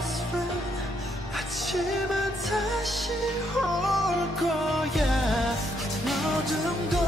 best friend 하지만 다시 올 거야. 모든 걸